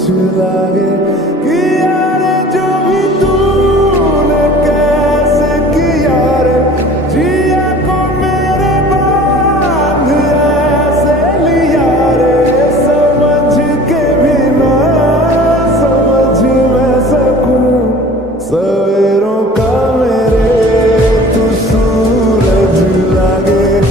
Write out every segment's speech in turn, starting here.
튼튼하게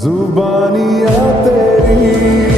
जुबानियां तेरी झूठी भी सच लागे